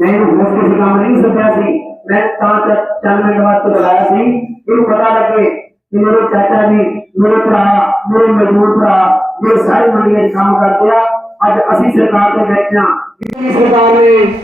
ਮੈਨੂੰ ਉਸ ਕੰਮ ਨਹੀਂ ਸੱਦਿਆ ਸੀ। ਮੈਂ ਤਾਂ ਚ- ਮਿੰਟ ਵਾਸਤੇ ਬੁਲਾਇਆ ਸੀ। ਇਹਨੂੰ ਪਤਾ ਲੱਗੇ ਕਿ ਮੇਰੇ ਚਾਚਾ ਜੀ, ਮੇਰੇ ਭਰਾ, ਮੇਰੇ ਮਜ਼ਦੂਰ ਭਰਾ ਜਿਹੜੇ ਸਾਰੇ ਮੰਡੀਆਂ ਕੰਮ ਕਰਦੇ ਆ। ਅੱਜ ਅਸੀਂ ਸਰਕਾਰ ਦੇ ਵਿੱਚ ਆ ਪਿਛਲੀ ਸਰਕਾਰ ਨੇ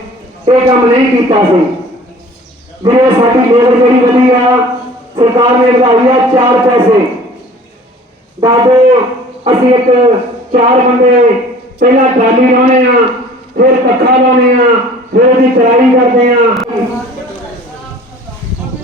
ਇਹ ਕੰਮ ਨਹੀਂ ਕੀਤਾ ਸੀ। ਜਿਹੜੇ ਸਾਡੀ ਲੇਬਰ ਜਿਹੜੀ ਵਧੀ ਆ, ਸਰਕਾਰ ਨੇ ਵਧਾਈ ਆ 4 ਪੈਸੇ। ਦਾਦੋ, ਅਸੀਂ ਇੱਕ ਚਾਰ ਬੰਦੇ ਪਹਿਲਾਂ ਟਰਾਲੀ ਲਾਉਣੇ ਆ, ਫਿਰ ਪੱਖਾ ਲਾਉਣੇ ਆ ਫਿਰ ਉਹਦੀ ਤਿਆਰੀ ਕਰਦੇ ਆ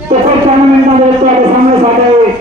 ਤੇ ਫਿਰ ਚੰਦ ਮਿੰਟਾਂ ਦੇ ਵਿੱਚ ਤੁਹਾਡੇ ਸਾਹਮਣੇ ਸਾਡੇ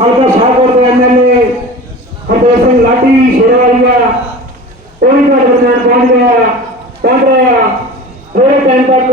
ਹਲਕਾ ਸ਼ਾਹਪੁਰ ਦੇ ਐਮਐਲਏ ਹਰਦੇਵ ਸਿੰਘ ਲਾਡੀ ਸ਼ੇਰਵਾਲੀਆ ਉਹ ਵੀ ਤੁਹਾਡੇ ਦਰਮਿਆਨ ਪਹੁੰਚ ਗਿਆ ਪਹੁੰਚ ਰਿਹਾ ਥੋੜੇ ਟਾਈਮ ਤੱਕ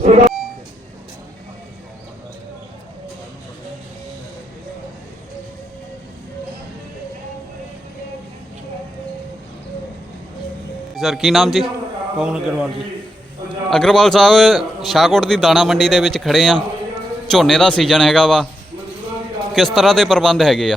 ਸਰਦਾਰ ਸਰ ਕੀ ਨਾਮ ਜੀ ਪਵਨ ਅਗਰਵਾਲ ਜੀ? ਅਗਰਵਾਲ ਸਾਹਿਬ ਸ਼ਾਹਕੋਟ ਦੀ ਦਾਣਾ ਮੰਡੀ ਦੇ ਵਿੱਚ ਖੜੇ ਆ। ਝੋਨੇ ਦਾ ਸੀਜ਼ਨ ਹੈਗਾ ਵਾ। ਕਿਸ ਤਰ੍ਹਾਂ ਦੇ ਪ੍ਰਬੰਧ ਹੈਗੇ ਆ?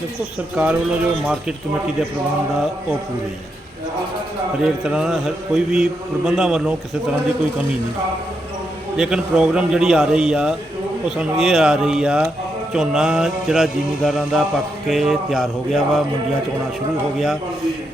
ਦੇਖੋ ਸਰਕਾਰ ਵੱਲੋਂ ਜੋ ਮਾਰਕੀਟ ਕਮੇਟੀ ਦੇ ਪ੍ਰਬੰਧ ਆ ਉਹ ਪੂਰੇ ਹੈ ਹਰੇਕ ਤਰ੍ਹਾਂ ਦਾ ਕੋਈ ਵੀ ਪ੍ਰਬੰਧਾਂ ਵੱਲੋਂ ਕਿਸੇ ਤਰ੍ਹਾਂ ਦੀ ਕੋਈ ਕਮੀ ਨਹੀਂ। ਲੇਕਿਨ ਪ੍ਰੋਗਰਾਮ ਜਿਹੜੀ ਆ ਰਹੀ ਆ ਉਹ ਸਾਨੂੰ ਇਹ ਆ ਰਹੀ ਆ ਝੋਨਾ ਜਿਹੜਾ ਜ਼ਿਮੀਂਦਾਰਾਂ ਦਾ ਪੱਕ ਕੇ ਤਿਆਰ ਹੋ ਗਿਆ ਵਾ, ਮੰਡੀਆਂ 'ਚ ਆਉਣਾ ਸ਼ੁਰੂ ਹੋ ਗਿਆ।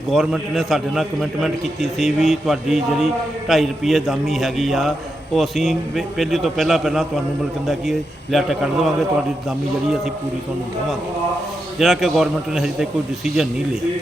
ਗਵਰਨਮੈਂਟ ਨੇ ਸਾਡੇ ਨਾਲ ਕਮਿਟਮੈਂਟ ਕੀਤੀ ਸੀ ਵੀ ਤੁਹਾਡੀ ਜਿਹੜੀ 2.5 ਰੁਪਏ ਦਾਮੀ ਹੈਗੀ ਆ, ਉਹ ਅਸੀਂ ਪਹਿ- ਪਹਿਲੀ ਤੋਂ ਪਹਿਲਾਂ ਪਹਿਲਾਂ ਤੁਹਾਨੂੰ ਮਿਲ ਕਹਿੰਦਾ ਕਿ ਲੈਟਰ ਕੱਢ ਦੇਵਾਂਗੇ, ਤੁਹਾਡੀ ਦਾਮੀ ਜਿਹੜੀ ਅਸੀਂ ਪੂਰੀ ਤੁਹਾਨੂੰ ਦੇਵਾਂਗੇ। ਜਿਹੜਾ ਕਿ ਗਵਰਨਮੈਂਟ ਨੇ ਹਜੇ ਤੱਕ ਕੋਈ ਡਿਸੀਜਨ ਨਹੀਂ ਲਿਆ।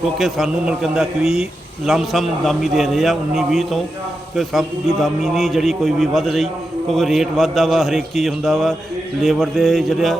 ਕਿਉਂਕਿ ਸਾਨੂੰ ਮਿਲ ਕਹਿੰਦਾ ਕਿ ਵੀ ਲਮਸਮ ਦਾਮੀ ਦੇ ਰਹੇ ਆ 19 20 ਤੋਂ ਕਿ ਸਭ ਦੀ ਦਾਮੀ ਨਹੀਂ ਜਿਹੜੀ ਕੋਈ ਵੀ ਵੱਧ ਰਹੀ, ਕਿਉਂਕਿ ਰੇਟ ਵੱਧਦਾ ਵਾ, ਹਰੇਕ ਚੀਜ਼ ਹੁੰਦਾ ਵਾ। ਲੇਬਰ ਦੇ ਜਿਹੜੇ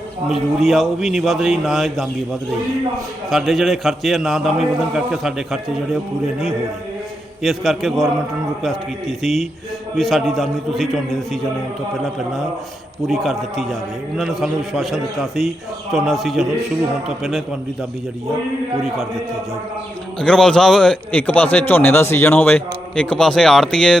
ਮਜ਼ਦੂਰੀ ਆ, ਉਹ ਵੀ ਨਹੀਂ ਵੱਧ ਰਹੀ, ਨਾ ਹੀ ਦਾਮੀ ਵੱਧ ਰਹੀ। ਸਾਡੇ ਜਿਹੜੇ ਖਰਚੇ ਆ, ਨਾ ਦਾਮੀ ਵਧਣ ਕਰਕੇ ਸਾਡੇ ਖਰਚੇ ਜਿਹੜੇ ਉਹ ਪੂਰੇ ਨਹੀਂ ਹੋ ਰਹੇ। ਇਸ ਕਰਕੇ ਗਵਰਨਮੈਂਟ ਨੂੰ ਰਿਕੁਐਸਟ ਕੀਤੀ ਸੀ ਵੀ ਸਾਡੀ ਦਾਮੀ ਤੁਸੀਂ ਝੋਨੇ ਦੇ ਸੀਜ਼ਨ ਆਉਣ ਤੋਂ ਪਹਿਲਾਂ ਪਹਿਲਾਂ ਪੂਰੀ ਕਰ ਦਿੱਤੀ ਜਾਵੇ। ਉਹਨਾਂ ਨੇ ਸਾਨੂੰ ਵਿਸ਼ਵਾਸਨ ਦਿੱਤਾ ਸੀ, ਝੋਨਾ ਸੀਜ਼ਨ ਸ਼ੁਰੂ ਹੋਣ ਤੋਂ ਪਹਿਲਾਂ ਤੁਹਾਨੂੰ ਦੀ ਦਾਮੀ ਜਿਹੜੀ ਆ, ਪੂਰੀ ਕਰ ਦਿੱਤੀ ਜਾਵੇ ਅਗਰਵਾਲ ਸਾਹਿਬ, ਇੱਕ ਪਾਸੇ ਝੋਨੇ ਦਾ ਸੀਜ਼ਨ ਹੋਵੇ, ਇੱਕ ਪਾਸੇ ਆੜਤੀਏ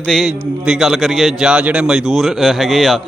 ਦੀ ਗੱਲ ਕਰੀਏ, ਜਾਂ ਜਿਹੜੇ ਮਜ਼ਦੂਰ ਹੈਗੇ ਆ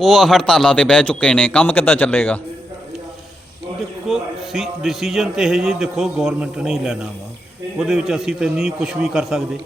ਉਹ ਹੜਤਾਲਾਂ ਤੇ ਬਹਿ ਚੁੱਕੇ ਨੇ, ਕੰਮ ਕਿੱਦਾਂ ਚੱਲੇਗਾ? ਦੇਖੋ, ਸੀ ਡਿਸੀਜਨ ਤੇ ਇਹ ਜੀ ਦੇਖੋ ਗਵਰਨਮੈਂਟ ਨੇ ਹੀ ਲੈਣਾ ਵਾ। ਉਹਦੇ ਵਿੱਚ ਅਸੀਂ ਤੇ ਨਹੀਂ ਕੁਝ ਵੀ ਕਰ ਸਕਦੇ।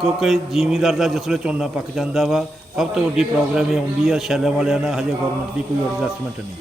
ਕਿਉਂਕਿ ਜ਼ਿਮੀਂਦਾਰ ਦਾ ਜਿਸ ਵੇਲੇ ਝੋਨਾ ਪੱਕ ਜਾਂਦਾ ਵਾ, ਸਭ ਤੋਂ ਵੱਡੀ ਪ੍ਰੋਬਲਮ ਇਹ ਆਉਂਦੀ ਆ, ਸ਼ੈਲਾਂ ਵਾਲਿਆਂ ਨਾਲ ਹਜੇ ਗਵਰਨਮੈਂਟ ਦੀ ਕੋਈ ਐਡਜਸਟਮੈਂਟ ਨਹੀਂ।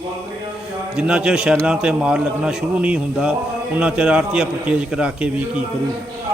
ਜਿੰਨਾ ਚਿਰ ਸ਼ੈਲਾਂ ਤੇ ਮਾਲ ਲੱਗਣਾ ਸ਼ੁਰੂ ਨਹੀਂ ਹੁੰਦਾ, ਉਹਨਾਂ ਚਿਰ ਆੜਤੀਆ ਪਰਚੇਜ ਕਰਾ ਕੇ ਵੀ ਕੀ ਕਰੂ।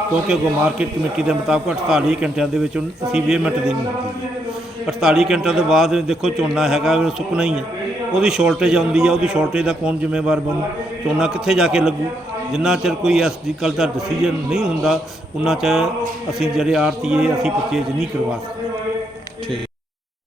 ਕਿਉਂਕਿ ਉਹ ਮਾਰਕੀਟ ਕਮੇਟੀ ਦੇ ਮੁਤਾਬਕ 48 ਘੰਟਿਆਂ ਦੇ ਵਿੱਚ ਉਹਨੂੰ ਅਸੀਂ ਪੇਮੈਂਟ ਦੇਣੀ ਹੁੰਦੀ ਹੈ 48 ਘੰਟਿਆਂ ਦੇ ਬਾਅਦ ਦੇਖੋ ਝੋਨਾ ਹੈਗਾ ਉਹ ਸੁੱਕਣਾ ਹੀ ਹੈ ਉਹਦੀ ਸ਼ਾਰਟੇਜ ਆਉਂਦੀ ਹੈ ਉਹਦੀ ਸ਼ਾਰਟੇਜ ਦਾ ਕੌਣ ਜ਼ਿੰਮੇਵਾਰ ਬਣੂ? ਝੋਨਾ ਕਿੱਥੇ ਜਾ ਕੇ ਲੱਗੂ? ਜਿੰਨਾ ਚਿਰ ਕੋਈ ਇਸ ਦੀ ਗੱਲ ਦਾ ਡਿਸੀਜਨ ਨਹੀਂ ਹੁੰਦਾ ਉਹਨਾਂ ਚਿਰ ਅਸੀਂ ਜਿਹੜੇ ਆੜਤੀਏ ਅਸੀਂ ਪਰਚੇਜ ਨਹੀਂ ਕਰਵਾ ਸਕਦੇ।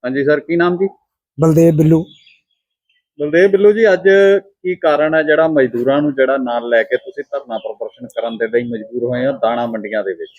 ਹਾਂਜੀ ਸਰ ਕੀ ਨਾਮ ਜੀ? ਬਲਦੇਵ ਬਿੱਲੂ। ਬਲਦੇਵ ਬਿੱਲੂ ਜੀ ਅੱਜ ਕੀ ਕਾਰਨ ਹੈ ਜਿਹੜਾ ਮਜ਼ਦੂਰਾਂ ਨੂੰ ਜਿਹੜਾ ਨਾਲ ਲੈ ਕੇ ਤੁਸੀਂ ਧਰਨਾ ਪ੍ਰਦਰਸ਼ਨ ਕਰਨ ਦੇ ਲਈ ਮਜਬੂਰ ਹੋਏ ਹੋ ਦਾਣਾ ਮੰਡੀਆਂ ਦੇ ਵਿੱਚ?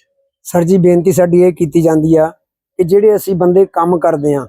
ਸਰ ਜੀ ਬੇਨਤੀ ਸਾਡੀ ਇਹ ਕੀਤੀ ਜਾਂਦੀ ਆ ਕਿ ਜਿਹੜੇ ਅਸੀਂ ਬੰਦੇ ਕੰਮ ਕਰਦੇ ਆ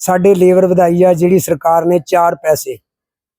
ਸਾਡੇ ਲੇਬਰ ਵਧਾਈ ਆ, ਜਿਹੜੀ ਸਰਕਾਰ ਨੇ 4 ਪੈਸੇ।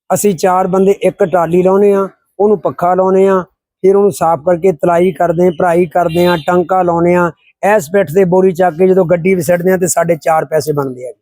ਅਸੀਂ ਚਾਰ ਬੰਦੇ ਇੱਕ ਟਰਾਲੀ ਲਾਉਨੇ ਆ ਉਹਨੂੰ ਪੱਖਾ ਲਾਉਨੇ ਆ ਫਿਰ ਉਹਨੂੰ ਸਾਫ਼ ਕਰਕੇ ਤਲਾਈ ਕਰਦੇ ਆ ਭਰਾਈ ਕਰਦੇ ਆ ਟੰਕਾ ਲਾਉਨੇ ਆ ਐਸ ਪਿੱਠ ਤੇ ਬੋਰੀ ਚੱਕ ਕੇ ਜਦੋਂ ਗੱਡੀ ਵਿਸੜਦੇ ਆ ਤੇ ਸਾਡੇ 4 ਪੈਸੇ ਬਣਦੇ ਆ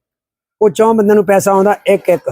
ਉਹ ਚੌਂ ਬੰਦਿਆਂ ਨੂੰ ਪੈਸਾ ਆਉਂਦਾ ਇੱਕ ਇੱਕ।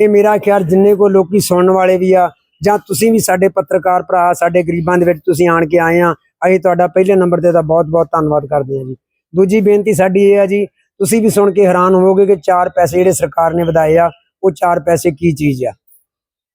ਇਹ ਮੇਰਾ ਖਿਆਲ ਜਿੰਨੇ ਕੋ ਲੋਕੀ ਸੁਣਨ ਵਾਲੇ ਵੀ ਆ, ਜਾਂ ਤੁਸੀਂ ਵੀ ਸਾਡੇ ਪੱਤਰਕਾਰ ਭਰਾ, ਸਾਡੇ ਗਰੀਬਾਂ ਦੇ ਵਿੱਚ ਤੁਸੀਂ ਆਣ ਕੇ ਆਏ ਆ, ਅਸੀਂ ਤੁਹਾਡਾ ਪਹਿਲੇ ਨੰਬਰ ਤੇ ਤਾਂ ਬਹੁਤ-ਬਹੁਤ ਧੰਨਵਾਦ ਕਰਦੇ ਹਾਂ ਜੀ। ਦੂਜੀ ਬੇਨਤੀ ਸਾਡੀ ਇਹ ਆ ਜੀ, ਤੁਸੀਂ ਵੀ ਸੁਣ ਕੇ ਹੈਰਾਨ ਹੋਵੋਗੇ ਕਿ ਚਾਰ ਪੈਸੇ ਜਿਹੜੇ ਸਰਕਾਰ ਨੇ ਵਧਾਏ ਆ, ਉਹ ਚਾਰ ਪੈਸੇ ਕੀ ਚੀਜ਼ ਆ?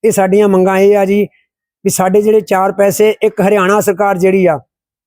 ਇਹ ਸਾਡੀਆਂ ਮੰਗਾਂ ਇਹ ਆ ਜੀ ਵੀ ਸਾਡੇ ਜਿਹੜੇ ਚਾਰ ਪੈਸੇ, ਇੱਕ ਹਰਿਆਣਾ ਸਰਕਾਰ ਜਿਹੜੀ ਆ,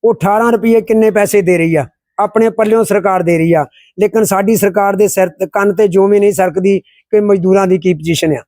ਉਹ 18 ਰੁਪਏ ਕਿੰਨੇ ਪੈਸੇ ਦੇ ਰਹੀ ਆ? ਆਪਣੇ ਪੱਲਿਓਂ ਸਰਕਾਰ ਦੇ ਰਹੀ ਆ, ਲੇਕਿਨ ਸਾਡੀ ਸਰਕਾਰ ਦੇ ਸਿਰ ਕੰਨ ਤੇ ਜਿਉਂ ਵੀ ਨਹੀਂ ਸਰਕਦੀ ਕਿ ਮਜ਼ਦੂਰਾਂ ਦੀ ਕੀ ਪੋਜੀਸ਼ਨ ਆ?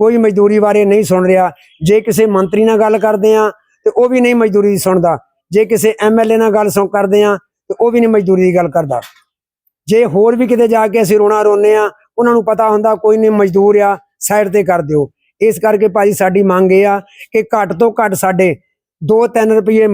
ਕੋਈ ਮਜ਼ਦੂਰੀ ਬਾਰੇ ਨਹੀਂ ਸੁਣ ਰਿਹਾ, ਜੇ ਕਿਸੇ ਮੰਤਰੀ ਨਾਲ ਗੱਲ ਕਰਦੇ ਆ, ਤੇ ਉਹ ਵੀ ਨਹੀਂ ਮਜ਼ਦੂਰੀ ਸੁਣਦਾ, ਜੇ ਕਿਸੇ ਐਮਐਲਏ ਨਾਲ ਗੱਲ ਸੁਣ ਕਰਦੇ ਆ ਉਹ ਵੀ ਨਹੀਂ ਮਜ਼ਦੂਰੀ ਦੀ ਗੱਲ ਕਰਦਾ। ਜੇ ਹੋਰ ਵੀ ਕਿਤੇ ਜਾ ਕੇ ਅਸੀਂ ਰੋਣਾ ਰੋਨੇ ਆ ਉਹਨਾਂ ਨੂੰ ਪਤਾ ਹੁੰਦਾ ਕੋਈ ਨਹੀਂ ਮਜ਼ਦੂਰ ਆ, ਸਾਈਡ ਤੇ ਕਰ ਦਿਓ। ਇਸ ਕਰਕੇ ਭਾਜੀ ਸਾਡੀ ਮੰਗ ਇਹ ਆ ਕਿ ਘੱਟ ਤੋਂ ਘੱਟ ਸਾਡੇ 2-3 ਰੁਪਏ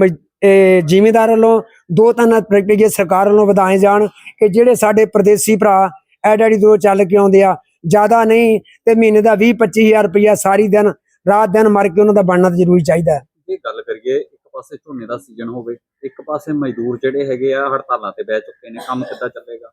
ਜ਼ਿਮੀਦਾਰ ਵੱਲੋਂ ਦੋ ਤਿੰਨ ਪ੍ਰੈਕਟਿਸ ਸਰਕਾਰ ਵੱਲੋਂ ਵਧਾਏ ਜਾਣ ਕਿ ਜਿਹੜੇ ਸਾਡੇ ਪ੍ਰਦੇਸੀ ਭਰਾ ਐਡੜੀ ਦੂਰੋਂ ਚੱਲ ਕੇ ਆਉਂਦੇ ਆ, ਜ਼ਿਆਦਾ ਨਹੀਂ ਤੇ ਮਹੀਨੇ ਦਾ 20 25000 ਰੁਪਇਆ ਸਾਰੀ ਦਿਨ, ਰਾਤ ਦਿਨ ਮਰ ਕੇ ਉਹਨਾਂ ਦਾ ਬਣਨਾ ਤਾਂ ਜ਼ਰੂਰੀ ਚਾਹੀਦਾ। ਹੈ ਗੱਲ ਕਰੀਏ ਪਾਸੇ ਝੋਨੇ ਦਾ ਸੀਜ਼ਨ ਹੋਵੇ ਇੱਕ ਪਾਸੇ ਮਜ਼ਦੂਰ ਜਿਹੜੇ ਹੈਗੇ ਆ ਹੜਤਾਲਾਂ ਤੇ ਬਹਿ ਚੁੱਕੇ ਨੇ ਕੰਮ ਕਿੱਦਾਂ ਚੱਲੇਗਾ?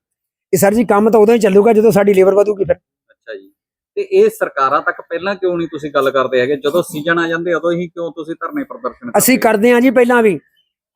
ਇਹ ਸਰ ਜੀ ਕੰਮ ਤਾਂ ਉਦੋਂ ਹੀ ਚੱਲੂਗਾ ਜਦੋਂ ਸਾਡੀ ਲੇਬਰ ਵਧੂਗੀ ਫਿਰ। ਅੱਛਾ ਜੀ। ਤੇ ਇਹ ਸਰਕਾਰਾਂ ਤੱਕ ਪਹਿਲਾਂ ਕਿਉਂ ਨਹੀਂ ਤੁਸੀਂ ਗੱਲ ਕਰਦੇ ਹੈਗੇ? ਜਦੋਂ ਸੀਜ਼ਨ ਆ ਜਾਂਦੇ ਉਦੋਂ ਹੀ ਕਿਉਂ ਤੁਸੀਂ ਧਰਨੇ ਪ੍ਰਦਰਸ਼ਨ ਅਸੀਂ ਕਰਦੇ ਹਾਂ ਜੀ ਪਹਿਲਾਂ ਵੀ।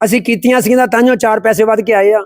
ਅਸੀਂ ਕੀਤੀਆਂ ਸੀ ਤਾਂ ਤਾਂਹੀਓ ਚਾਰ ਪੈਸੇ ਵੱਧ ਕੇ ਆਏ ਆ।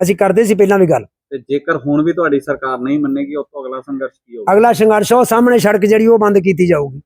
ਅਸੀਂ ਕਰਦੇ ਸੀ ਪਹਿਲਾਂ ਵੀ ਗੱਲ। ਤੇ ਜੇਕਰ ਹੁਣ ਵੀ ਤੁਹਾਡੀ ਸਰਕਾਰ ਨਹੀਂ ਮੰਨੇਗੀ ਉਸ ਤੋਂ ਅਗਲਾ ਸੰਘਰਸ਼ ਕੀ ਹੋਊਗਾ? ਅਗਲਾ ਸੰਘਰਸ਼ ਉਹ ਸਾਹਮਣੇ ਸੜਕ ਜਿਹੜੀ ਉਹ ਬੰਦ ਕੀਤੀ ਜਾਊਗੀ।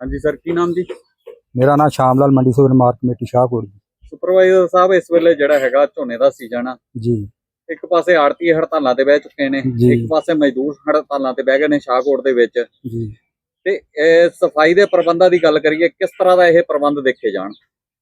ਹਾਂਜੀ ਸਰ ਕੀ ਨਾਮ ਜੀ? ਮੇਰਾ ਨਾਮ ਸ਼ਾਮ ਲਾਲ ਮੰਡੀ ਸੂਰ ਮਾਰਕ ਕਮੇਟੀ ਸ਼ਾਹਕੋਟ ਜੀ। ਸੁਪਰਵਾਈਜ਼ਰ ਸਾਹਿਬ ਇਸ ਵੇਲੇ ਜਿਹੜਾ ਹੈਗਾ ਝੋਨੇ ਦਾ ਸੀਜ਼ਨ ਆ। ਜੀ। ਇੱਕ ਪਾਸੇ ਆੜਤੀ ਹੜਤਾਲਾਂ ਤੇ ਬਹਿ ਚੁੱਕੇ ਨੇ। ਇੱਕ ਪਾਸੇ ਮਜ਼ਦੂਰ ਹੜਤਾਲਾਂ ਤੇ ਬਹਿ ਗਏ ਨੇ ਸ਼ਾਹਕੋਟ ਦੇ ਵਿੱਚ। ਜੀ। ਤੇ ਇਹ ਸਫ਼ਾਈ ਦੇ ਪ੍ਰਬੰਧਾਂ ਦੀ ਗੱਲ ਕਰੀਏ ਕਿਸ ਤਰ੍ਹਾਂ ਦਾ ਇਹ ਪ੍ਰਬੰਧ ਦੇਖੇ ਜਾਣ?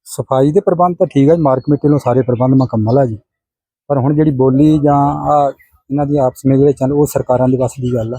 ਸਫ਼ਾਈ ਦੇ ਪ੍ਰਬੰਧ ਤਾਂ ਠੀਕ ਹੈ ਜੀ ਮਾਰਕ ਕਮੇਟੀ ਨੂੰ ਸਾਰੇ ਪ੍ਰਬੰਧ ਮੁਕੰਮਲ ਹੈ ਜੀ। ਪਰ ਹੁਣ ਜਿਹੜੀ ਬੋਲੀ ਜਾਂ ਆ ਇਹਨਾਂ ਦੀ ਆਪਸ ਵਿੱਚ ਜਿਹੜੇ ਚੱਲ ਉਹ ਸਰਕਾਰਾਂ ਦੇ ਵੱਸ ਦੀ ਗੱਲ ਆ।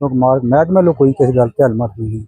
ਕਿਉਂਕਿ ਮਾਰਕ ਮਹਿਕਮੇ ਵੱਲੋਂ ਕੋਈ ਕਿਸੇ ਗੱਲ ਤੇ ਹਲ ਮਰਦੀ ਨਹੀਂ।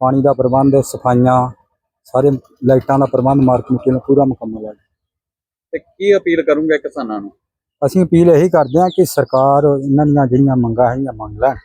ਪਾਣੀ ਦਾ ਪ੍ਰਬੰਧ ਸਫਾਈਆਂ ਸਾਰੇ ਲਾਈਟਾਂ ਦਾ ਪ੍ਰਬੰਧ ਮਾਰਕ ਕਮੇਟੀ ਨੂੰ ਪੂਰਾ ਮੁਕੰਮਲ ਹੈ। ਤੇ ਕੀ ਅਪੀਲ ਕਰੂੰਗੇ ਕਿਸਾਨਾਂ ਨੂੰ? ਅਸੀਂ ਅਪੀਲ ਇਹੀ ਕਰਦੇ ਹਾਂ ਕਿ ਸਰਕਾਰ ਇਹਨਾਂ ਦੀਆਂ ਜਿਹੜੀਆਂ ਮੰਗਾਂ ਹੈਗੀਆਂ ਮੰਗ ਲੈਣ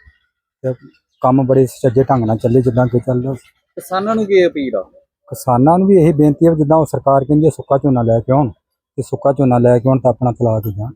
ਤੇ ਕੰਮ ਬੜੇ ਸੁਚੱਜੇ ਢੰਗ ਨਾਲ ਚੱਲੇ ਜਿੱਦਾਂ ਕਿ ਚੱਲਦਾ ਕਿਸਾਨਾਂ ਨੂੰ ਕੀ ਅਪੀਲ ਆ? ਕਿਸਾਨਾਂ ਨੂੰ ਵੀ ਇਹੀ ਬੇਨਤੀ ਹੈ ਜਿੱਦਾਂ ਉਹ ਸਰਕਾਰ ਕਹਿੰਦੀ ਹੈ ਸੁੱਕਾ ਝੋਨਾ ਲੈ ਕੇ ਆਉਣ ਤੇ ਸੁੱਕਾ ਝੋਨਾ ਲੈ ਕੇ ਆਉਣ ਤਾਂ ਆਪਣਾ ਤਲਾ ਕੇ ਜਾਣ।